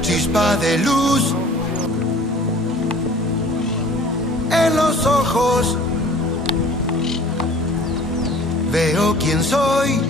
chispa de luz en los ojos. Veo quién soy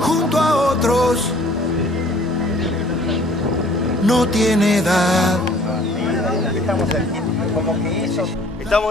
junto a otros. No tiene edad.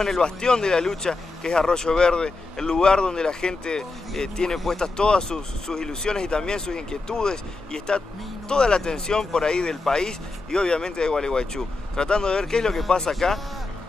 En el bastión de la lucha, que es Arroyo Verde, el lugar donde la gente eh, tiene puestas todas sus, sus, ilusiones y también sus inquietudes, y está toda la atención por ahí del país y obviamente de Gualeguaychú, tratando de ver qué es lo que pasa acá,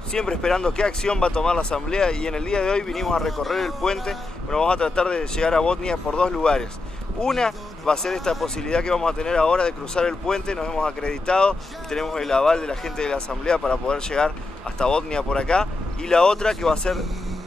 siempre esperando qué acción va a tomar la Asamblea, y en el día de hoy vinimos a recorrer el puente, pero vamos a tratar de llegar a Botnia por dos lugares. Una va a ser esta posibilidad que vamos a tener ahora de cruzar el puente, nos hemos acreditado y tenemos el aval de la gente de la Asamblea para poder llegar hasta Botnia por acá. Y la otra que va a ser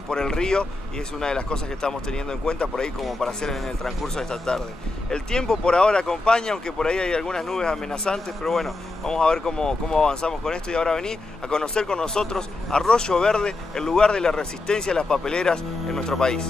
por el río y es una de las cosas que estamos teniendo en cuenta por ahí como para hacer en el transcurso de esta tarde. El tiempo por ahora acompaña, aunque por ahí hay algunas nubes amenazantes, pero bueno, vamos a ver cómo, cómo avanzamos con esto y ahora vení a conocer con nosotros Arroyo Verde, el lugar de la resistencia a las papeleras en nuestro país.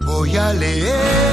Voy a leer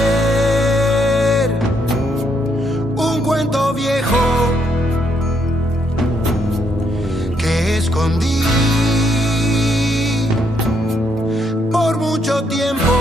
por mucho tiempo.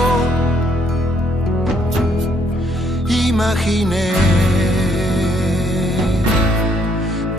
Imaginé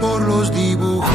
por los dibujos,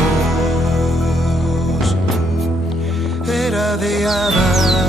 era de hadas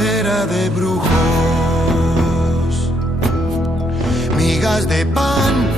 era de brujos, migas de pan,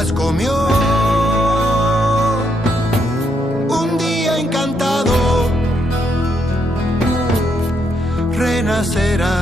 las comió. Un día encantado, renacerá.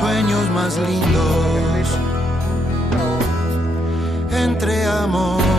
Sueños más lindos entre amor,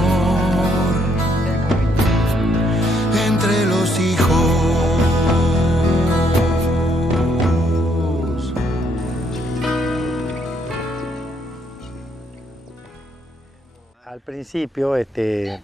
Al principio, este,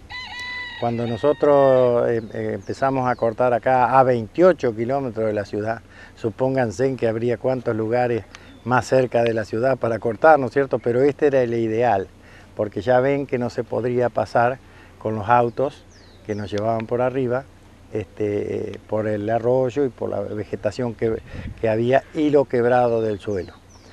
cuando nosotros eh, eh, empezamos a cortar acá a 28 kilómetros de la ciudad, supónganse que habría cuántos lugares más cerca de la ciudad para cortar, ¿no es cierto? Pero este era el ideal porque ya ven que no se podría pasar con los autos que nos llevaban por arriba, este, por el arroyo y por la vegetación que, que, había y lo quebrado del suelo.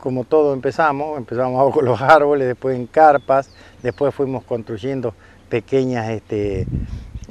Como todo empezamos, empezamos con los árboles, después en carpas, después fuimos construyendo pequeñas, este,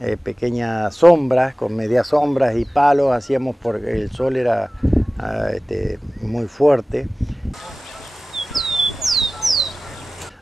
eh, pequeñas sombras, con medias sombras y palos, hacíamos porque el sol era uh, este, muy fuerte.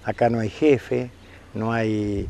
Acá no hay jefe, no hay,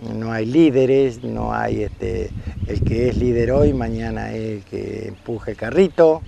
no hay líderes, no hay este, el que es líder hoy, mañana es el que empuje el carrito.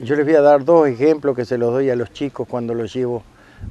Yo les voy a dar dos ejemplos que se los doy a los chicos cuando los llevo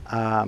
a,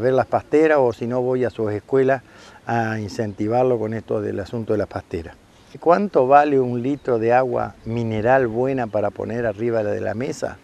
ver las pasteras o si no voy a sus escuelas a incentivarlo con esto del asunto de las pasteras. ¿Cuánto vale un litro de agua mineral buena para poner arriba de la mesa?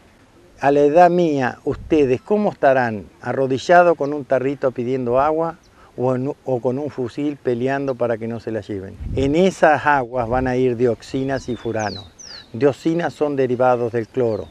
a la edad mía, ustedes, ¿cómo estarán? ¿Arrodillados con un tarrito pidiendo agua o, o, con un fusil peleando para que no se la lleven? En esas aguas van a ir dioxinas y furanos. Dioxinas son derivados del cloro,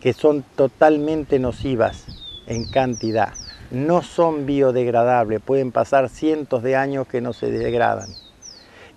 que son totalmente nocivas en cantidad. No son biodegradables, pueden pasar cientos de años que no se degradan.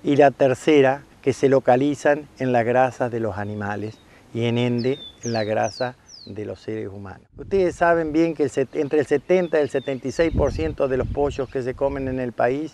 Y la tercera, que se localizan en las grasas de los animales y en ende en la grasa de los seres humanos. Ustedes saben bien que entre el 70 y el 76% de los pollos que se comen en el país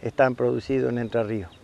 están producidos en Entre Ríos.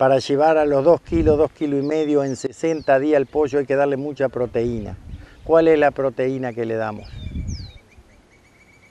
Para llevar a los 2 kilos, 2 kilos y medio en 60 días al pollo hay que darle mucha proteína. ¿Cuál es la proteína que le damos?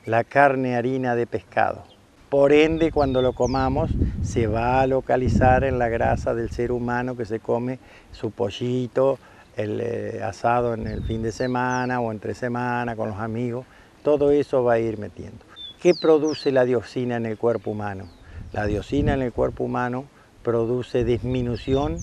La carne harina de pescado. Por ende, cuando lo comamos, se va a localizar en la grasa del ser humano que se come su pollito, el eh, asado en el fin de semana o entre semana con los amigos, todo eso va a ir metiendo. ¿Qué produce la dioxina en el cuerpo humano? La dioxina en el cuerpo humano produce disminución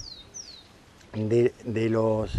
de, de los,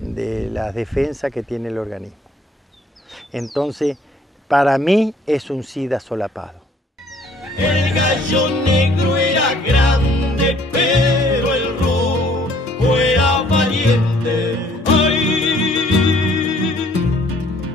de las defensas que tiene el organismo. Entonces, para mí es un SIDA solapado. El gallo negro era grande, pero el rojo era valiente. Ay,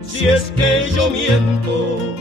si es que yo miento,